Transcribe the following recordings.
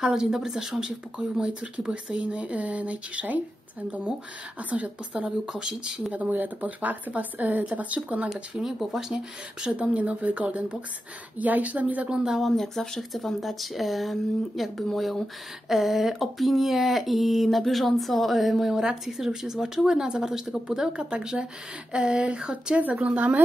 Halo, dzień dobry. Zaszłam się w pokoju mojej córki, bo jest to jej naj, e, najciszej w całym domu, a sąsiad postanowił kosić. Nie wiadomo ile to potrwa. Chcę was, e, dla Was szybko nagrać filmik, bo właśnie przyszedł do mnie nowy Golden Box. Ja jeszcze tam nie zaglądałam. Jak zawsze chcę Wam dać e, jakby moją e, opinię i na bieżąco e, moją reakcję. Chcę, żebyście zobaczyły na zawartość tego pudełka, także e, chodźcie, zaglądamy.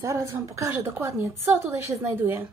Zaraz Wam pokażę dokładnie, co tutaj się znajduje.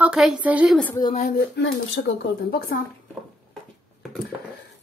Ok, zajrzyjmy sobie do naj, najnowszego Golden Boxa.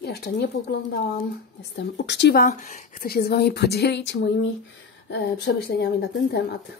Jeszcze nie poglądałam, jestem uczciwa. Chcę się z Wami podzielić moimi e, przemyśleniami na ten temat.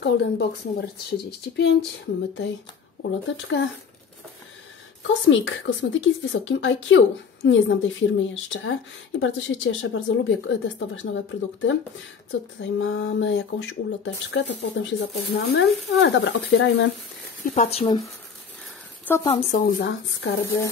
Golden Box numer 35. Mamy tutaj uloteczkę. Cosmic, kosmetyki z wysokim IQ. Nie znam tej firmy jeszcze i bardzo się cieszę, bardzo lubię testować nowe produkty. Co tutaj mamy? Jakąś uloteczkę, to potem się zapoznamy. Ale dobra, otwierajmy i patrzmy, co tam są za skarby.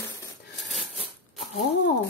O,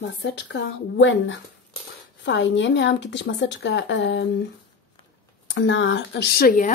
maseczka Wen. Fajnie, miałam kiedyś maseczkę... na szyję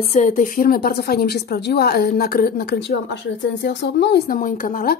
z tej firmy. Bardzo fajnie mi się sprawdziła. Nakrę nakręciłam aż recenzję osobną, jest na moim kanale.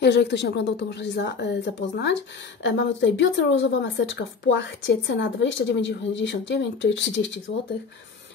Jeżeli ktoś nie oglądał, to może się za, zapoznać. Mamy tutaj biocelulozowa maseczka w płachcie, cena 29,99, czyli 30 zł.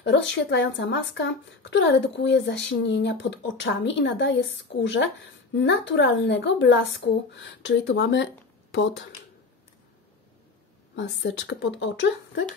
Rozświetlająca maska, która redukuje zasinienia pod oczami i nadaje skórze naturalnego blasku. Czyli tu mamy pod maseczkę pod oczy, tak?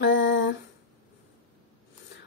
Eee...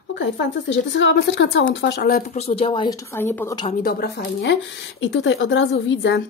Ok, fantastycznie. To jest chyba maseczka na całą twarz, ale po prostu działa jeszcze fajnie pod oczami. Dobra, fajnie. I tutaj od razu widzę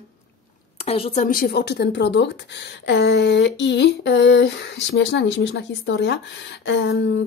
rzuca mi się w oczy ten produkt e, i e, śmieszna, nieśmieszna historia.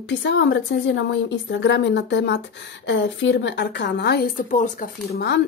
Pisałam recenzję na moim Instagramie na temat e, firmy Arkana. Jest to polska firma.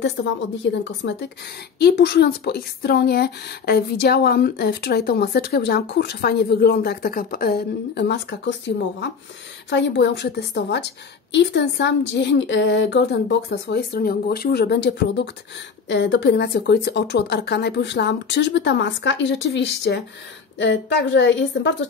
Testowałam od nich jeden kosmetyk i puszując po ich stronie widziałam wczoraj tą maseczkę. Powiedziałam, kurczę, fajnie wygląda jak taka maska kostiumowa. Fajnie było ją przetestować i w ten sam dzień Golden Box na swojej stronie ogłosił, że będzie produkt do pielęgnacji okolicy oczu od Arkana i pomyślałam, czyżby ta maska? I rzeczywiście, także jestem bardzo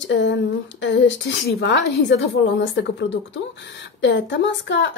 szczęśliwa i zadowolona z tego produktu. Ta maska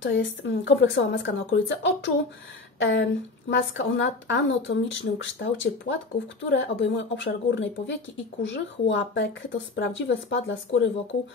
to jest kompleksowa maska na okolice oczu, maska o anatomicznym kształcie płatków, które obejmują obszar górnej powieki i kurzych łapek. To prawdziwe spa dla skóry wokół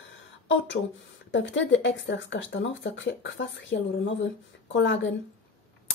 oczu. Peptydy, ekstrakt z kasztanowca, kwas hialuronowy, kolagen,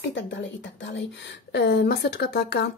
i tak dalej, i tak dalej. Maseczka taka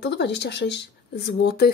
to 26 zł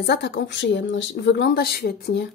za taką przyjemność. Wygląda świetnie.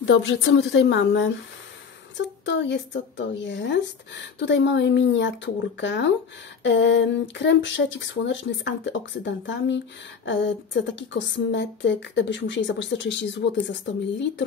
Dobrze, co my tutaj mamy? Co to jest, co to jest? Tutaj mamy miniaturkę. Krem przeciwsłoneczny z antyoksydantami. Za taki kosmetyk byśmy musieli zapłacić 130 zł za 100 ml.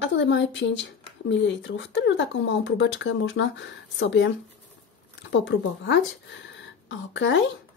A tutaj mamy 5 ml. Tylko taką małą próbeczkę można sobie popróbować. Ok.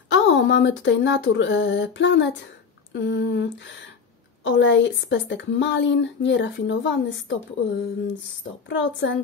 O, mamy tutaj Natur e, Planet. Mm, olej z pestek malin, nierafinowany, 100%. 100%.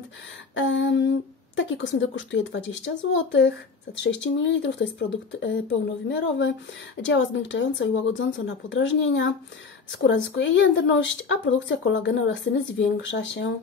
Um, taki kosmetyk kosztuje 20 zł za 30 ml. To jest produkt e, pełnowymiarowy. Działa zmiękczająco i łagodząco na podrażnienia. Skóra zyskuje jędrność, a produkcja kolagenu elastyny zwiększa się.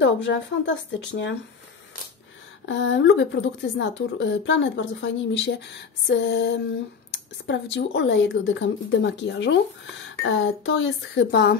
Dobrze, fantastycznie. E, lubię produkty z Natur Planet, bardzo fajnie mi się z, sprawdził olejek do demakijażu. E, to jest chyba e,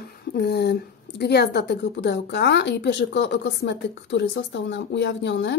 gwiazda tego pudełka i pierwszy ko kosmetyk, który został nam ujawniony.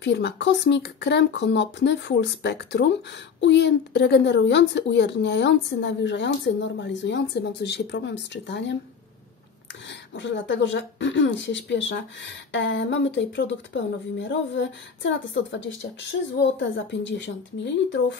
Firma Cosmic, krem konopny Full Spectrum, regenerujący, ujerniający, nawilżający, normalizujący. Mam coś dzisiaj problem z czytaniem. Może dlatego, że się śpieszę. E, mamy tutaj produkt pełnowymiarowy. Cena to 123 zł za 50 ml.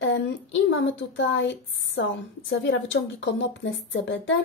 E, I mamy tutaj co? Zawiera wyciągi konopne z CBD,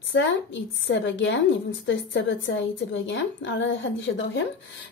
CBC i CBG. Nie wiem, co to jest CBC i CBG, ale chętnie się dowiem.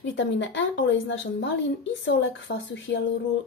Witaminę E, olej z nasion malin i sole kwasu hialuru.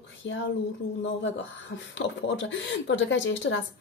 O Boże, poczekajcie jeszcze raz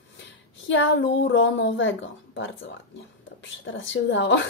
hialuronowego. Bardzo ładnie. Dobrze, teraz się udało.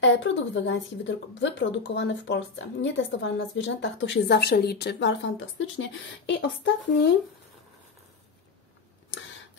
E, produkt wegański wyprodukowany w Polsce. Nie testowany na zwierzętach, to się zawsze liczy. Fantastycznie. I ostatni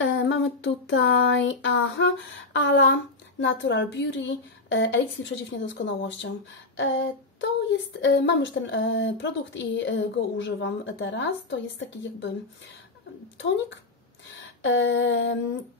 mamy tutaj, aha, Ala Natural Beauty, e, eliksir przeciw niedoskonałościom. to jest, e, mam już ten e, produkt i e, go używam teraz. To jest taki jakby tonik.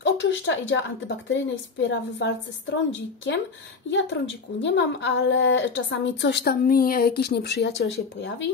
Oczyszcza i działa antybakteryjnie i wspiera w walce z trądzikiem. Ja trądziku nie mam, ale czasami coś tam mi, jakiś nieprzyjaciel się pojawi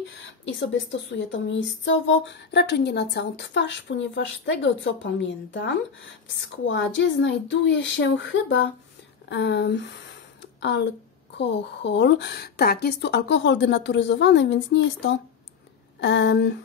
i sobie stosuję to miejscowo. Raczej nie na całą twarz, ponieważ z tego co pamiętam w składzie znajduje się chyba um, alkohol. Tak, jest tu alkohol denaturyzowany, więc nie jest to... Um,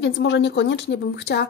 więc może niekoniecznie bym chciała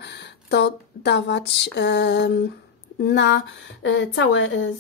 to dawać na e, całe, e,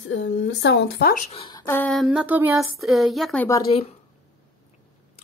całą twarz. Natomiast jak najbardziej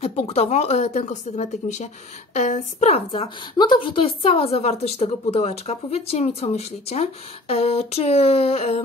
punktowo e, ten kosmetyk mi się e, sprawdza. No dobrze, to jest cała zawartość tego pudełeczka. Powiedzcie mi, co myślicie. E, czy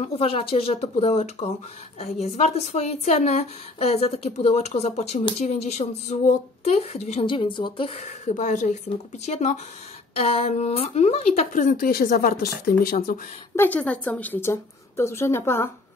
uważacie, że to pudełeczko jest warte swojej ceny? Za takie pudełeczko zapłacimy 90 zł, 99 zł, chyba jeżeli chcemy kupić jedno. No i tak prezentuje się zawartość w tym miesiącu. Dajcie znać, co myślicie. Do usłyszenia, pa!